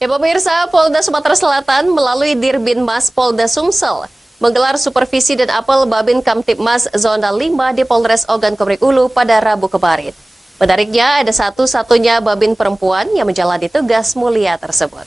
Ya pemirsa, Polda Sumatera Selatan melalui Dirbinmas Polda Sumsel menggelar supervisi dan apel Babin Kamtipmas Zona 5 di Polres Ogan Komering Ulu pada Rabu kemarin. Menariknya, ada satu-satunya Babin perempuan yang menjalani tugas mulia tersebut.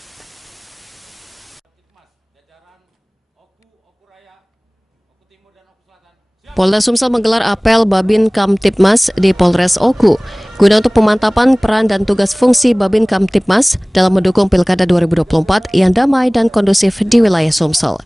Polda Sumsel menggelar apel Babin Kamtipmas di Polres Oku guna untuk pemantapan peran dan tugas fungsi Babin Kamtipmas dalam mendukung Pilkada 2024 yang damai dan kondusif di wilayah Sumsel.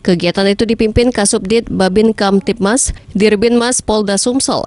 Kegiatan itu dipimpin Kasubdit Babin Kamtipmas Dirbinmas Polda Sumsel.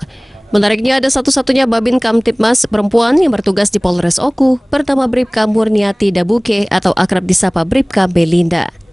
Menariknya ada satu-satunya Babin Kamtipmas perempuan yang bertugas di Polres Oku bernama Bribka Murniati Dabuke atau akrab disapa Bribka Belinda.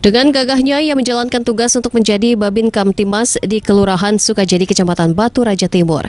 Dengan gagahnya, ia menjalankan tugas untuk menjadi Babin Kamtimas di Kelurahan Sukajadi, Kecamatan Batu Raja Timur.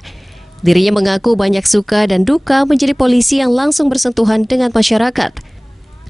Dirinya mengaku banyak suka dan duka menjadi polisi yang langsung bersentuhan dengan masyarakat.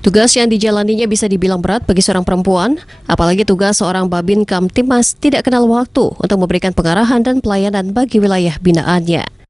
Tugas yang dijalaninya bisa dibilang berat bagi seorang perempuan, apalagi tugas seorang Babin Kamtimas tidak kenal waktu untuk memberikan pengarahan dan pelayanan bagi wilayah binaannya.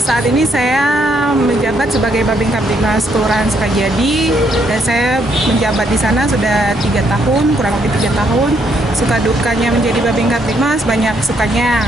Saat ini saya menjabat sebagai Babin Kamtibmas Kelurahan Sukajadi dan saya menjabat di sana sudah tiga tahun, kurang lebih tiga tahun. Suka dukanya menjadi Babin Kamtibmas banyak sukanya.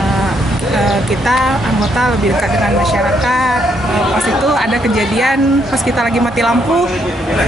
Uh, uh, kita anggota lebih dekat dengan masyarakat. Uh, pas itu ada kejadian pas kita lagi mati lampu.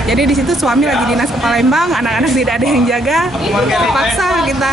Jadi di situ suami lagi dinas ke Palembang, anak-anak tidak ada yang jaga. Terpaksa kita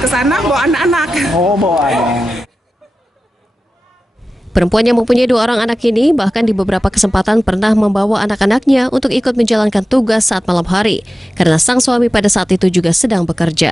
ke sana bawa anak-anak. Oh, bawa anak. Perempuan yang mempunyai dua orang anak ini bahkan di beberapa kesempatan pernah membawa anak-anaknya untuk ikut menjalankan tugas saat malam hari karena sang suami pada saat itu juga sedang bekerja.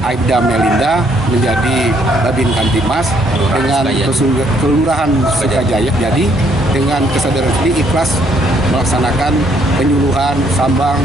Aibda Melinda menjadi Babin Kantimas dengan kelurahan Sukajaya. Jadi dengan kesadaran ini ikhlas melaksanakan penyuluhan, sambang,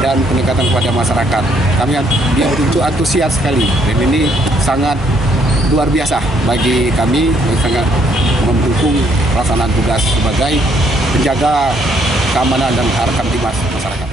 dan pendekatan kepada masyarakat. Kami betul antusias sekali dan ini sangat luar biasa bagi kami yang sangat mendukung pelaksanaan tugas sebagai penjaga keamanan dan harkat timas masyarakat.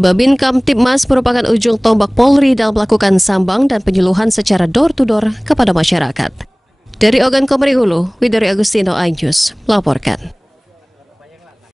Babin Kamtipmas merupakan ujung tombak Polri dalam melakukan sambang dan penyuluhan secara door-to-door -door kepada masyarakat. Dari Ogan Komering Hulu, Widori Agustino Ainjus melaporkan.